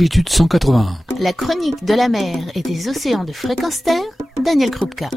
longitude 181. La chronique de la mer et des océans de fréquence terre, Daniel Krupka.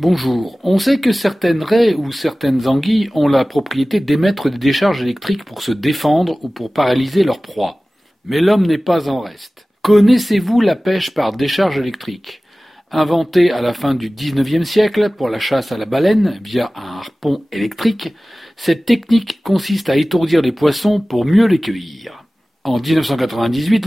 Bonjour. On sait que certaines raies ou certaines anguilles ont la propriété d'émettre des décharges électriques pour se défendre ou pour paralyser leur proie. Mais l'homme n'est pas en reste. Connaissez-vous la pêche par décharge électrique? Inventée à la fin du XIXe siècle pour la chasse à la baleine via un harpon électrique, cette technique consiste à étourdir les poissons pour mieux les cueillir. En 1998,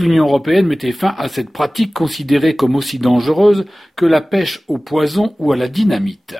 l'Union européenne mettait fin à cette pratique considérée comme aussi dangereuse que la pêche au poison ou à la dynamite.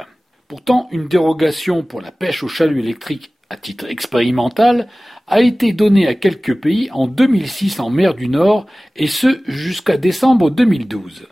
Pourtant, une dérogation pour la pêche au chalut électrique à titre expérimental a été donnée à quelques pays en 2006 en mer du Nord et ce jusqu'à décembre 2012.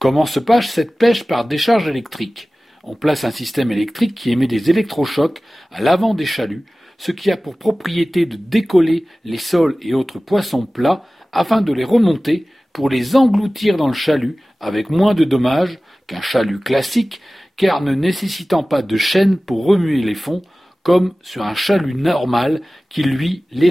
Comment se passe cette pêche par décharge électrique? On place un système électrique qui émet des électrochocs à l'avant des chaluts ce qui a pour propriété de décoller les sols et autres poissons plats afin de les remonter pour les engloutir dans le chalut avec moins de dommages qu'un chalut classique car ne nécessitant pas de chaîne pour remuer les fonds comme sur un chalut normal qui lui les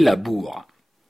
laboure.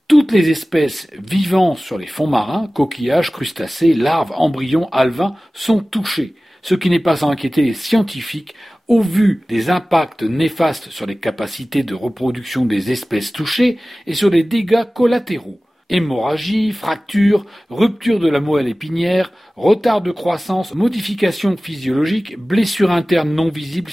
Toutes les espèces vivant sur les fonds marins, coquillages, crustacés, larves, embryons, alevins, sont touchées, ce qui n'est pas sans inquiéter les scientifiques au vu des impacts néfastes sur les capacités de reproduction des espèces touchées et sur les dégâts collatéraux. Hémorragie, fracture, rupture de la moelle épinière, retard de croissance, modifications physiologiques, blessures internes non visibles,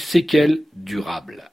séquelles durables.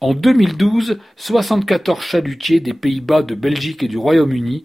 En 2012, 74 chalutiers des Pays-Bas, de Belgique et du Royaume-Uni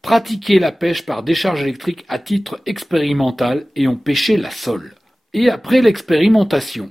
pratiquaient la pêche par décharge électrique à titre expérimental et ont pêché la sole. Et après l'expérimentation,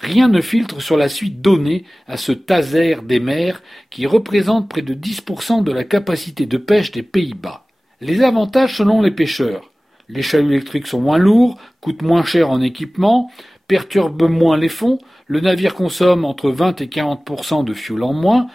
Rien ne filtre sur la suite donnée à ce taser des mers qui représente près de 10% de la capacité de pêche des Pays-Bas. Les avantages selon les pêcheurs. Les chaluts électriques sont moins lourds, coûtent moins cher en équipement, perturbent moins les fonds, le navire consomme entre 20 et 40% de fioul en moins,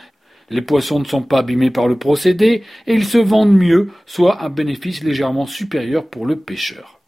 les poissons ne sont pas abîmés par le procédé, et ils se vendent mieux, soit un bénéfice légèrement supérieur pour le pêcheur.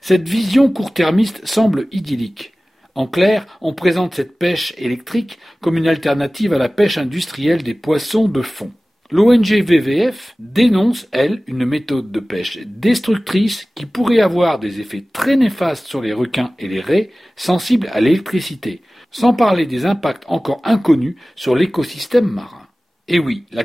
Cette vision court-termiste semble idyllique. En clair, on présente cette pêche électrique comme une alternative à la pêche industrielle des poissons de fond. L'ONG VVF dénonce, elle, une méthode de pêche destructrice qui pourrait avoir des effets très néfastes sur les requins et les raies sensibles à l'électricité, sans parler des impacts encore inconnus sur l'écosystème marin. Et oui, la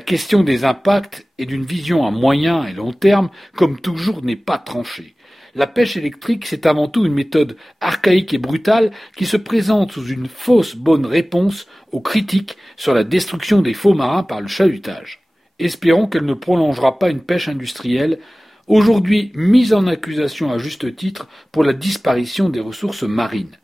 question des impacts et d'une vision à moyen et long terme, comme toujours, n'est pas tranchée. La pêche électrique, c'est avant tout une méthode archaïque et brutale qui se présente sous une fausse bonne réponse aux critiques sur la destruction des faux marins par le chalutage. Espérons qu'elle ne prolongera pas une pêche industrielle, aujourd'hui mise en accusation à juste titre pour la disparition des ressources marines.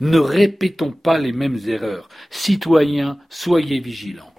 Ne répétons pas les mêmes erreurs. Citoyens, soyez vigilants.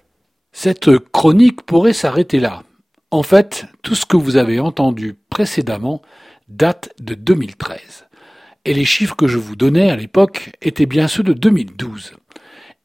Cette chronique pourrait s'arrêter là. En fait, tout ce que vous avez entendu précédemment date de 2013. Et les chiffres que je vous donnais à l'époque étaient bien ceux de 2012.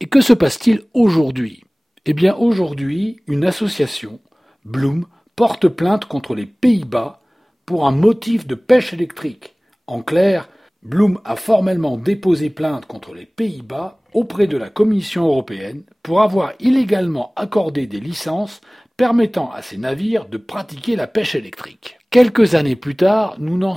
Et que se passe-t-il aujourd'hui? Eh bien aujourd'hui, une association, Bloom, porte plainte contre les Pays-Bas pour un motif de pêche électrique. En clair, Bloom a formellement déposé plainte contre les Pays-Bas auprès de la Commission européenne pour avoir illégalement accordé des licences permettant à ces navires de pratiquer la pêche électrique. Quelques années plus tard, nous n'en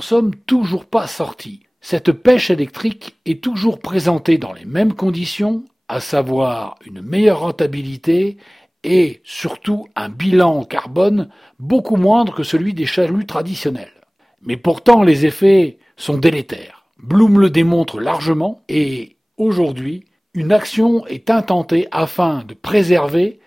sommes toujours pas sortis. Cette pêche électrique est toujours présentée dans les mêmes conditions, à savoir une meilleure rentabilité et surtout un bilan carbone beaucoup moindre que celui des chaluts traditionnels. Mais pourtant les effets sont délétères. Bloom le démontre largement et aujourd'hui une action est intentée afin de préserver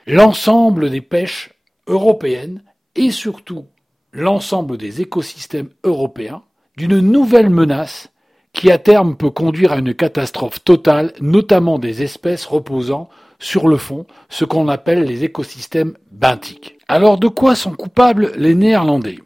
l'ensemble des pêches européenne et surtout l'ensemble des écosystèmes européens d'une nouvelle menace qui à terme peut conduire à une catastrophe totale, notamment des espèces reposant sur le fond, ce qu'on appelle les écosystèmes benthiques. Alors de quoi sont coupables les Néerlandais?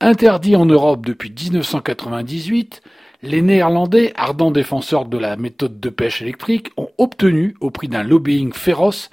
Interdits en Europe depuis 1998, les Néerlandais, ardents défenseurs de la méthode de pêche électrique, ont obtenu, au prix d'un lobbying féroce,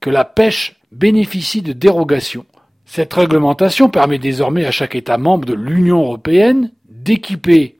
que la pêche bénéficie de dérogations. Cette réglementation permet désormais à chaque État membre de l'Union européenne d'équiper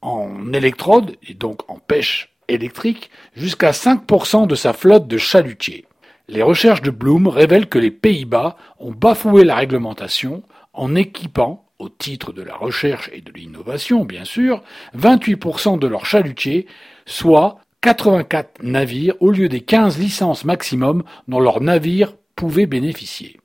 en électrode, et donc en pêche électrique, jusqu'à 5% de sa flotte de chalutiers. Les recherches de Bloom révèlent que les Pays-Bas ont bafoué la réglementation en équipant au titre de la recherche et de l'innovation bien sûr, 28% de leurs chalutiers, soit 84 navires au lieu des 15 licences maximum dont leurs navires pouvaient bénéficier.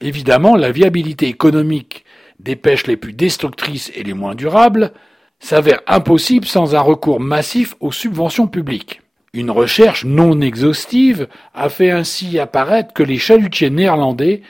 Évidemment, la viabilité économique des pêches les plus destructrices et les moins durables s'avère impossible sans un recours massif aux subventions publiques. Une recherche non exhaustive a fait ainsi apparaître que les chalutiers néerlandais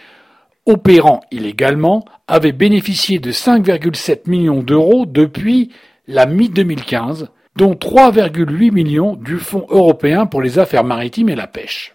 opérant illégalement avaient bénéficié de 5,7 millions d'euros depuis la mi-2015, dont 3,8 millions du Fonds européen pour les affaires maritimes et la pêche.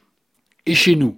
Et chez nous,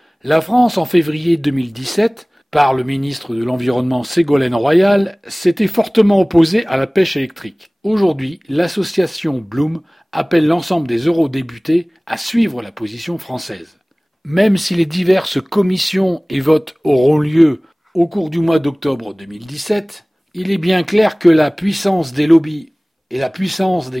la France, en février 2017, par le ministre de l'Environnement Ségolène Royal, s'était fortement opposée à la pêche électrique. Aujourd'hui, l'association Bloom appelle l'ensemble des eurodéputés à suivre la position française. Même si les diverses commissions et votes auront lieu au cours du mois d'octobre 2017, il est bien clair que la puissance des lobbies et la puissance des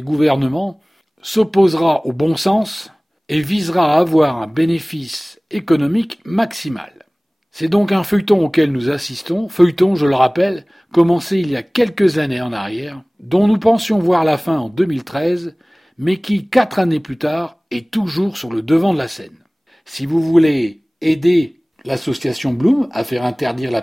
gouvernements s'opposera au bon sens et visera à avoir un bénéfice économique maximal. C'est donc un feuilleton auquel nous assistons, feuilleton, je le rappelle, commencé il y a quelques années en arrière, dont nous pensions voir la fin en 2013, mais qui, quatre années plus tard, est toujours sur le devant de la scène. Si vous voulez aider l'association Bloom à faire interdire la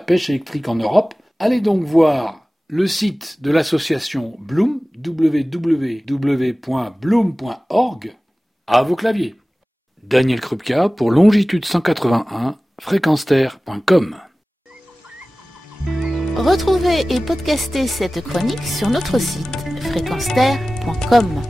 pêche électrique en Europe, allez donc voir le site de l'association Bloom, www.bloom.org, à vos claviers. Daniel Krupka pour Longitude 181, fréquenster.com. Retrouvez et podcastez cette chronique sur notre site fréquenster.com.